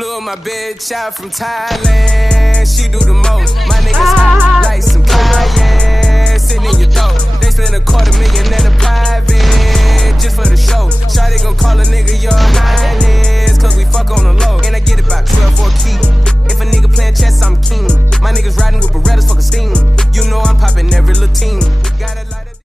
Flew my bitch out from Thailand. She do the most. My niggas hot ah. like some cayenne. Sitting in your throat. They spend a quarter million in a private just for the show. Shawty gon' call a nigga your highness. Cause we fuck on the low. And I get about 12 for a key. If a nigga playing chess, I'm king. My niggas riding with Berettas, fuck a steam.